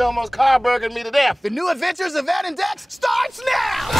You almost carburgered me to death. The new adventures of Ed and Dex starts now!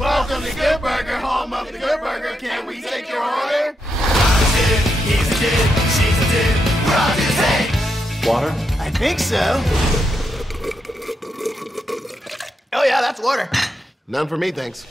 Welcome to Good Burger, home of the Good Burger. Can we take your order? Water? I think so. Oh, yeah, that's water. None for me, thanks.